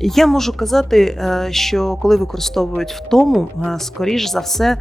Я можу казати, е, що коли використовують втому, е, скоріш за все,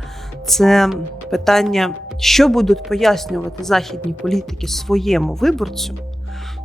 це питання, що будуть пояснювати західні політики своєму виборцю,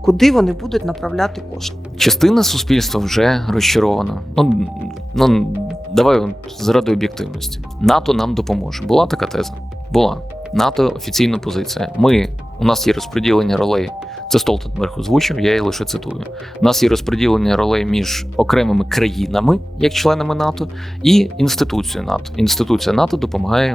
куди вони будуть направляти кошти. Частина суспільства вже розчарована. Ну, ну давай заради об'єктивності. НАТО нам допоможе. Була така теза? Була. НАТО офіційна позиція. Ми, у нас є розподілення ролей. Це Столтенберг озвучив, я її лише цитую. У нас є розподілення ролей між окремими країнами, як членами НАТО, і інституцією НАТО. Інституція НАТО допомагає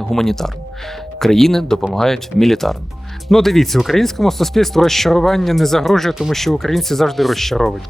гуманітарно. Країни допомагають мілітарно. Ну, дивіться, українському суспільству розчарування не загрожує, тому що українці завжди розчаровані.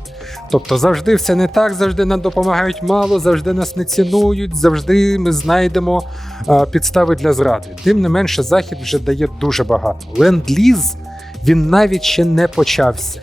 Тобто завжди все не так, завжди нам допомагають мало, завжди нас не цінують, завжди ми знайдемо а, підстави для зради. Тим не менше, захід вже дає дуже багато. Ленд-ліз він навіть ще не почався.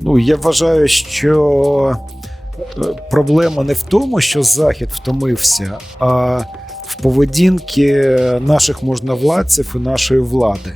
Ну, я вважаю, що е, проблема не в тому, що Захід втомився, а в поведінці наших можновладців і нашої влади.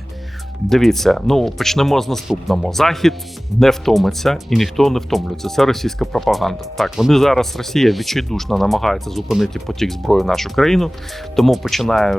Дивіться, ну почнемо з наступного. Захід не втомиться і ніхто не втомлюється. Це російська пропаганда. Так, вони зараз Росія відчайдушно намагається зупинити потік зброї в нашу країну, тому починає е,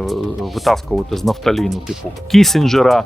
витаскувати з нафталіну, типу Кісінджера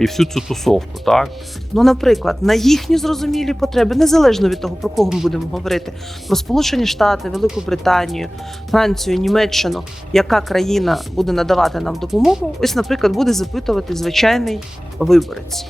і всю цю тусовку. Так Ну, наприклад, на їхні зрозумілі потреби, незалежно від того, про кого ми будемо говорити, про Сполучені Штати, Велику Британію, Францію, Німеччину, яка країна буде надавати нам допомогу, ось, наприклад, буде запитувати звичайний виборець.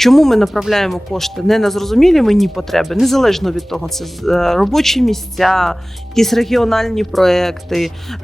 Чому ми направляємо кошти не на зрозумілі мені потреби, незалежно від того, це е, робочі місця, якісь регіональні проекти, е,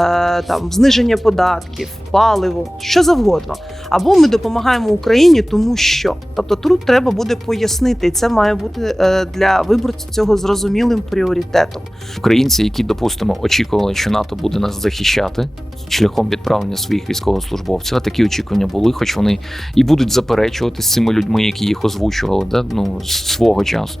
там зниження податків, паливо, що завгодно. Або ми допомагаємо Україні, тому що тобто тут треба буде пояснити, і це має бути е, для виборців цього зрозумілим пріоритетом. Українці, які, допустимо, очікували, що НАТО буде нас захищати шляхом відправлення своїх військовослужбовців. Такі очікування були, хоч вони і будуть заперечувати з цими людьми, які їх озвучували, да? ну, свого часу.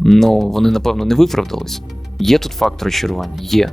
Ну вони напевно не виправдались. Є тут факт розчарування? Є.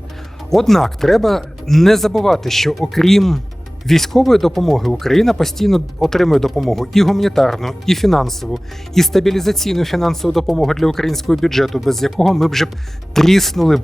Однак треба не забувати, що окрім військової допомоги, Україна постійно отримує допомогу і гуманітарну, і фінансову, і стабілізаційну фінансову допомогу для українського бюджету, без якого ми б вже тріснули б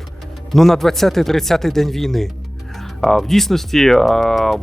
ну на 20-30 день війни. В дійсності,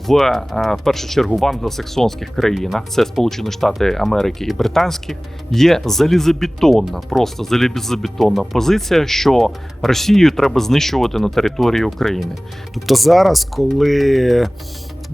в в першу чергу в англосаксонських країнах, це Сполучені Штати Америки і Британських, є залізобетонна, просто залізобетонна позиція, що Росію треба знищувати на території України. Тобто зараз, коли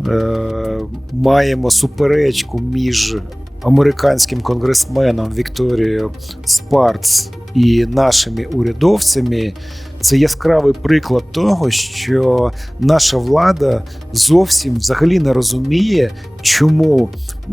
е, маємо суперечку між американським конгресменом Вікторією Спарц і нашими урядовцями, це яскравий приклад того, що наша влада зовсім взагалі не розуміє, чому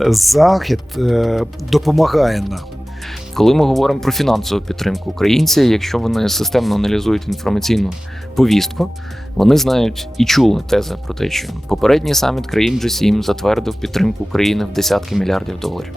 Захід е, допомагає нам. Коли ми говоримо про фінансову підтримку українці, якщо вони системно аналізують інформаційну повістку, вони знають і чули тези про те, що попередній саміт країн G7 затвердив підтримку України в десятки мільярдів доларів.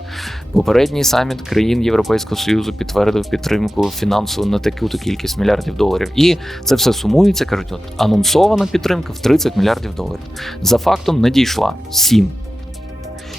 Попередній саміт країн Європейського Союзу підтвердив підтримку фінансову на таку-то кількість мільярдів доларів. І це все сумується. кажуть, от анонсована підтримка в 30 мільярдів доларів. За фактом надійшла 7.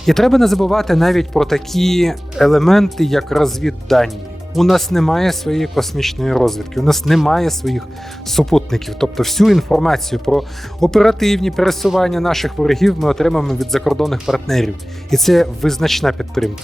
І треба не забувати навіть про такі елементи, як розвіддані. У нас немає своєї космічної розвідки, у нас немає своїх супутників. Тобто, всю інформацію про оперативні пересування наших ворогів ми отримаємо від закордонних партнерів, і це визначна підтримка.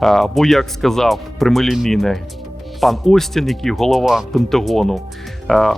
Або як сказав прямолінійний пан Остін, який голова Пентагону,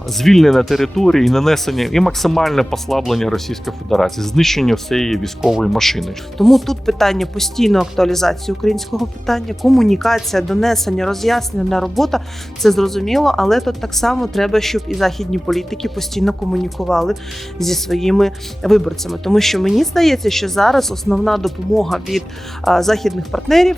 звільнення території і нанесення і максимальне послаблення Російської Федерації, знищення всієї військової машини. Тому тут питання постійної актуалізації українського питання, комунікація, донесення, роз'яснення, робота це зрозуміло, але тут так само треба, щоб і західні політики постійно комунікували зі своїми виборцями. Тому що мені здається, що зараз основна допомога від а, західних партнерів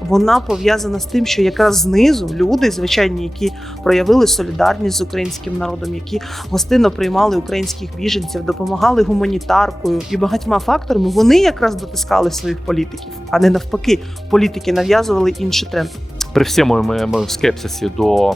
вона пов'язана з тим, що якраз знизу люди, звичайні, які проявили солідарність з українським народом, які гостинно приймали українських біженців, допомагали гуманітаркою і багатьма факторами, вони якраз дотискали своїх політиків, а не навпаки, політики нав'язували інший тренд. При всьому моєму скепсисі до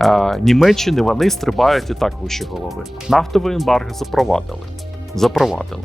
е, Німеччини вони стрибають і так вище голови. Нафтовий ембарго запровадили. запровадили.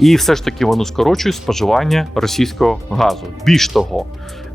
І все ж таки вони скорочують споживання російського газу. Більш того,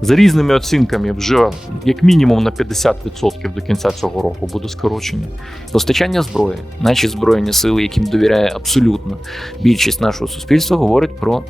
за різними оцінками, вже як мінімум на 50% до кінця цього року буде скорочення. Постачання зброї, наші збройні сили, яким довіряє абсолютно більшість нашого суспільства, говорить про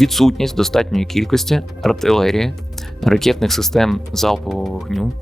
відсутність достатньої кількості артилерії, ракетних систем залпового вогню,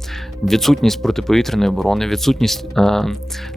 відсутність протиповітряної оборони, відсутність е,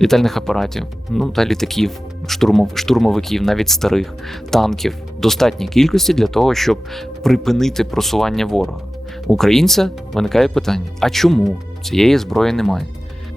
літальних апаратів, ну та літаків, штурмов, штурмовиків, навіть старих танків, достатній кількості для того, щоб припинити просування ворога. Українця виникає питання: а чому цієї зброї немає?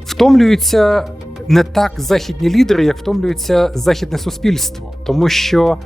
Втомлюються не так західні лідери, як втомлюється західне суспільство, тому що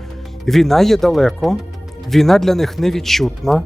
війна є далеко, війна для них невідчутна.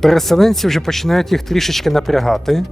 Переселенці вже починають їх трішечки напрягати.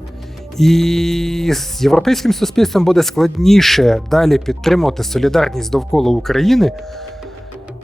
І з європейським суспільством буде складніше далі підтримувати солідарність довкола України,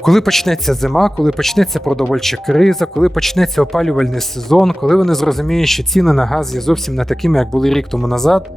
коли почнеться зима, коли почнеться продовольча криза, коли почнеться опалювальний сезон, коли вони зрозуміють, що ціни на газ є зовсім не такими, як були рік тому назад.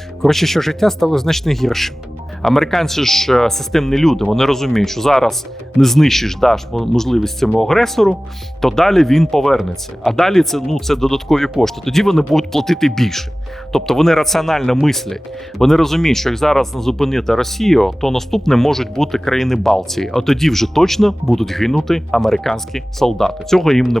Коротше, що життя стало значно гіршим. Американці ж е, системні люди, вони розуміють, що зараз не знищиш, даш можливість цьому агресору, то далі він повернеться. А далі це ну це додаткові кошти. Тоді вони будуть платити більше. Тобто вони раціонально мислять. Вони розуміють, що як зараз не зупинити Росію, то наступне можуть бути країни Балтії. А тоді вже точно будуть гинути американські солдати. Цього їм не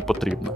потрібно.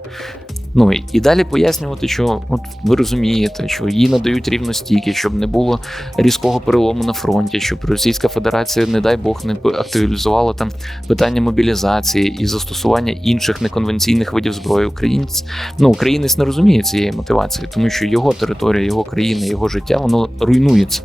Ну і далі пояснювати, що от ви розумієте, що їй надають рівно стільки, щоб не було різкого перелому на фронті, щоб Російська Федерація, не дай Бог, не активізувала там питання мобілізації і застосування інших неконвенційних видів зброї. Українець ну українець не розуміє цієї мотивації, тому що його територія, його країна, його життя воно руйнується.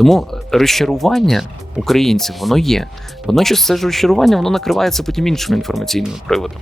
Тому розчарування українців воно є. Водночас це ж розчарування воно накривається потім іншим інформаційним приводом.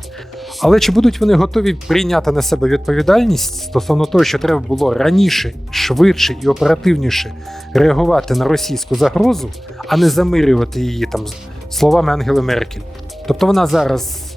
Але чи будуть вони готові прийняти на себе відповідальність стосовно того, що треба було раніше, швидше і оперативніше реагувати на російську загрозу, а не замирювати її там словами Ангели Меркель? Тобто вона зараз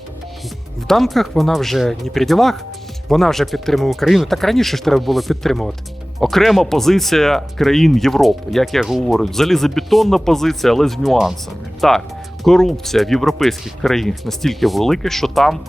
в дамках, вона вже не при ділах, вона вже підтримує Україну. Так раніше ж треба було підтримувати. Окрема позиція країн Європи, як я говорю, залізобетонна позиція, але з нюансами. Так, корупція в європейських країнах настільки велика, що там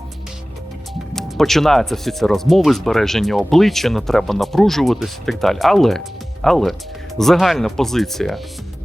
починаються всі ці розмови, збереження обличчя, не треба напружуватись і так далі. Але, але загальна позиція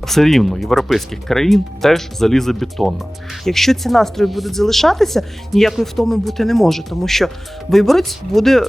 все рівно європейських країн теж залізобетонна. Якщо ці настрої будуть залишатися, ніякої втоми бути не може, тому що виборець буде,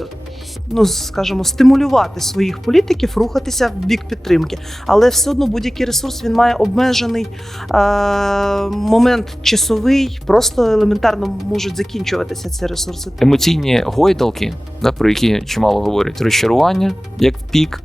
ну скажімо, стимулювати своїх політиків рухатися в бік підтримки. Але все одно будь-який ресурс він має обмежений е- момент часовий, просто елементарно можуть закінчуватися ці ресурси. емоційні гойдалки, да, про які чимало говорять, розчарування, як в пік,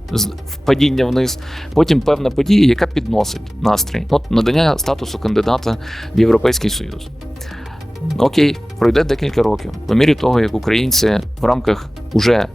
впадіння вниз, потім певна подія, яка підносить настрій. От надання статусу кандидата в Європейський Союз. Окей, пройде декілька років. По мірі того, як українці в рамках уже,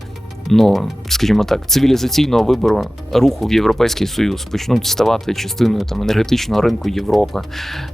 ну скажімо так, цивілізаційного вибору руху в Європейський Союз почнуть ставати частиною там енергетичного ринку Європи,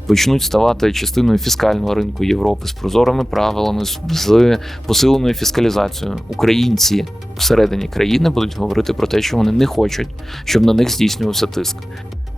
почнуть ставати частиною фіскального ринку Європи з прозорими правилами, з, посиленою фіскалізацією. Українці всередині країни будуть говорити про те, що вони не хочуть, щоб на них здійснювався тиск.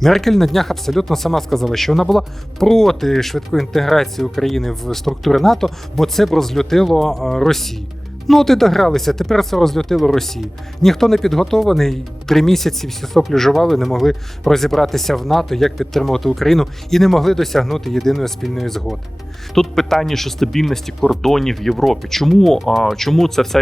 Меркель на днях абсолютно сама сказала, що вона була проти швидкої інтеграції України в структури НАТО, бо це б розлютило е, Росію. Ну, от і догралися, тепер це розлютило Росію. Ніхто не підготований. Три місяці всі соплі жували, не могли розібратися в НАТО, як підтримувати Україну, і не могли досягнути єдиної спільної згоди. Тут питання ще стабільності кордонів в Європі. Чому, чому ця вся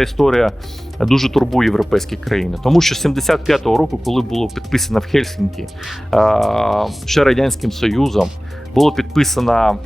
історія дуже турбує європейські країни? Тому що 75-го року, коли було підписано в Хельсінкі ще радянським Союзом, було підписано.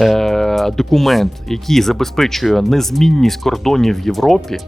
Е, Документ, який забезпечує незмінність кордонів в Європі,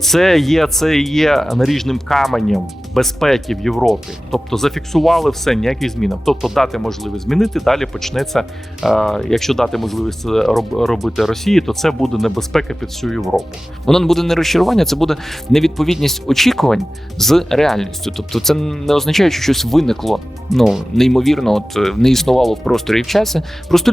це є, це є наріжним каменем безпеки в Європі. Тобто зафіксували все, ніяких змін. Тобто дати можливість змінити, далі почнеться. Е, якщо дати можливість робити Росії, то це буде небезпека під всю Європу. Воно не буде не розчарування, це буде невідповідність очікувань з реальністю. Тобто, це не означає, що щось виникло ну неймовірно, от е, не існувало в просторі і в часі. Просто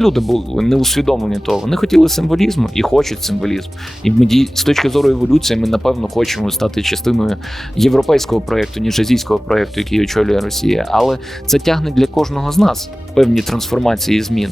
люди були не усвідомлені того. Вони хотіли символізму і хочуть символізм. І ми з точки зору еволюції, ми напевно хочемо стати частиною європейського проєкту, ніж азійського проєкту, який очолює Росія, але це тягне для кожного з нас певні трансформації і змін.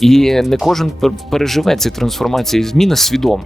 І не кожен пер- переживе ці трансформації і зміни свідомо.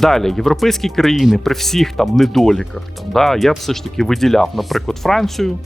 Далі, європейські країни при всіх там недоліках, там, да, я все ж таки виділяв, наприклад, Францію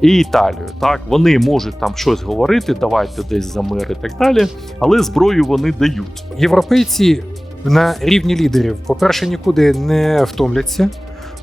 і Італію. Так, вони можуть там щось говорити, давайте десь за мир і так далі, але зброю вони дають. Європейці на рівні лідерів, по-перше, нікуди не втомляться,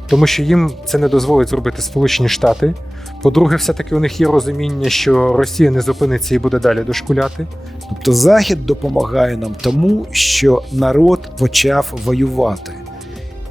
тому що їм це не дозволить зробити Сполучені Штати. По-друге, все-таки у них є розуміння, що Росія не зупиниться і буде далі дошкуляти. Тобто Захід допомагає нам тому, що народ почав воювати.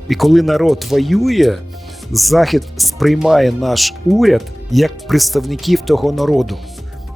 І коли народ воює, Захід сприймає наш уряд як представників того народу.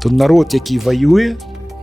То народ, який воює,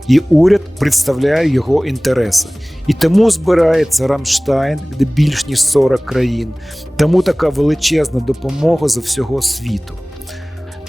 і уряд представляє його інтереси. І тому збирається Рамштайн, де більш ніж 40 країн. Тому така величезна допомога з всього світу.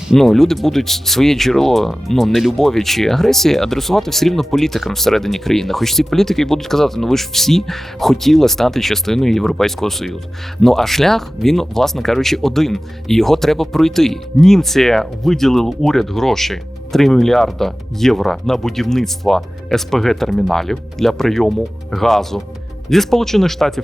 Ну, люди будуть своє джерело ну нелюбові чи агресії адресувати все рівно політикам всередині країни. Хоч ці політики будуть казати, ну ви ж всі хотіли стати частиною Європейського союзу. Ну а шлях він, власне кажучи, один, і його треба пройти. Німці виділили уряд гроші 3 мільярда євро на будівництво СПГ терміналів для прийому газу зі Сполучених Штатів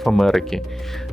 Америки,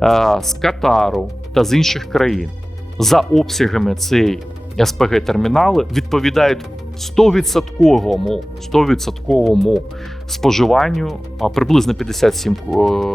е, з Катару та з інших країн. За обсягами цієї СПГ термінали відповідають 100% 100% споживанню приблизно 57 е,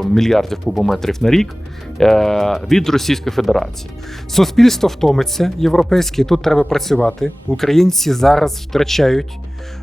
мільярдів кубометрів на рік е, від Російської Федерації. Суспільство втомиться європейське, тут треба працювати. Українці зараз втрачають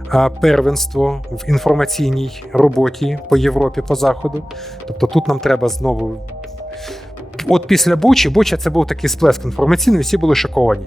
а, первенство в інформаційній роботі по Європі, по заходу. Тобто тут нам треба знову. От після Бучі, Буча це був такий сплеск інформаційний, всі були шоковані.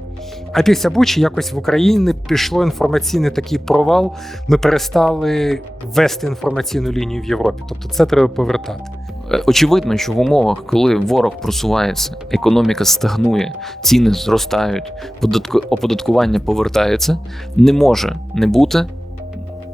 А після Бучі якось в Україні пішло інформаційний такий провал. Ми перестали вести інформаційну лінію в Європі. Тобто це треба повертати. Е, Очевидно, що в умовах, коли ворог просувається, економіка стагнує, ціни зростають, податку- оподаткування повертається, не може не бути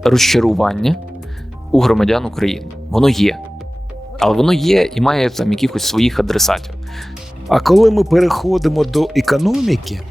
розчарування у громадян України. Воно є. Але воно є і має там якихось своїх адресатів. А коли ми переходимо до економіки,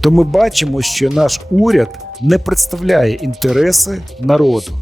то ми бачимо, що наш уряд не представляє інтереси народу,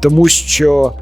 тому що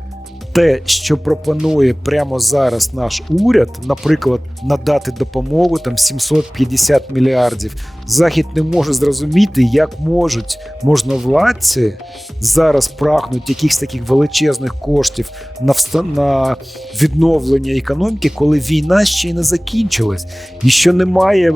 те, що пропонує прямо зараз наш уряд, наприклад, надати допомогу там 750 мільярдів, захід не може зрозуміти, як можуть можновладці зараз прагнуть якихось таких величезних коштів на на відновлення економіки, коли війна ще й не закінчилась, і що немає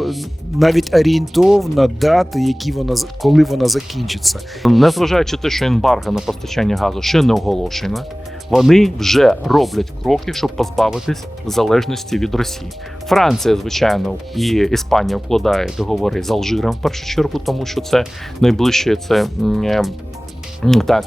навіть орієнтовна дати, які вона коли вона закінчиться. Незважаючи те, що ембарго на постачання газу ще не оголошено, вони вже роблять кроки, щоб позбавитись залежності від Росії. Франція, звичайно, і Іспанія вкладає договори з Алжиром в першу чергу, тому що це найближче це. Так,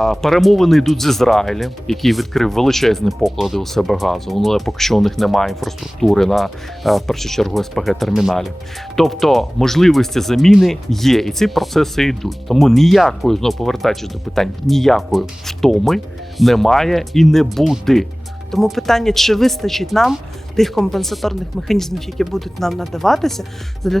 перемовини йдуть з Ізраїлем, який відкрив величезні поклади у себе газу. Але поки що у них немає інфраструктури на е, в першу чергу СПГ терміналів. Тобто можливості заміни є, і ці процеси йдуть. Тому ніякої знову повертаючись до питань, ніякої втоми немає і не буде. Тому питання, чи вистачить нам тих компенсаторних механізмів, які будуть нам надаватися, для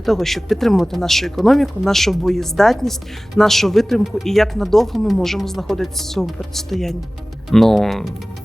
того, щоб підтримувати нашу економіку, нашу боєздатність, нашу витримку і як надовго ми можемо знаходитися в цьому протистоянні. Ну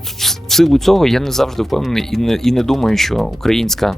в- силу цього я не завжди впевнений і не, і не думаю, що українська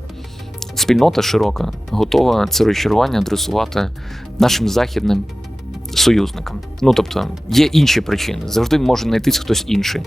спільнота широка готова це розчарування адресувати нашим західним союзникам. Ну тобто є інші причини, завжди може знайтись хтось інший.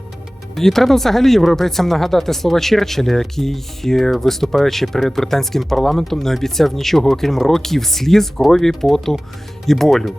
І треба взагалі європейцям нагадати слова Черчилля, який, е, виступаючи перед британським парламентом, не обіцяв нічого, окрім років сліз, крові, поту і болю.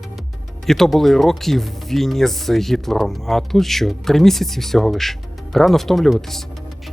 І то були роки в війні з Гітлером. А тут що? Три місяці всього лише. Рано втомлюватись.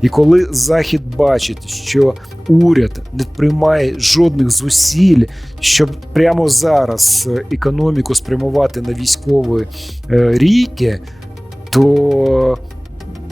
І коли Захід бачить, що уряд не приймає жодних зусиль, щоб прямо зараз е, економіку спрямувати на військові е, рійки, то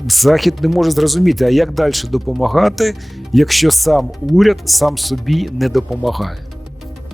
Захід не може зрозуміти, а як далі допомагати, якщо сам уряд сам собі не допомагає.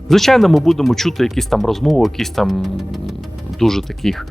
Звичайно, ми будемо чути якісь там розмови, якісь там дуже таких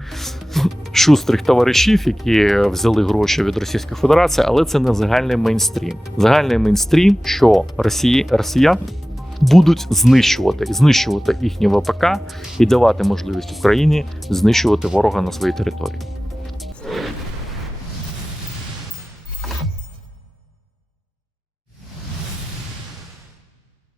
шустрих товаришів, які взяли гроші від Російської Федерації, але це не загальний мейнстрім. Загальний мейнстрім, що Росії, Росія будуть знищувати, знищувати їхні ВПК і давати можливість Україні знищувати ворога на своїй території.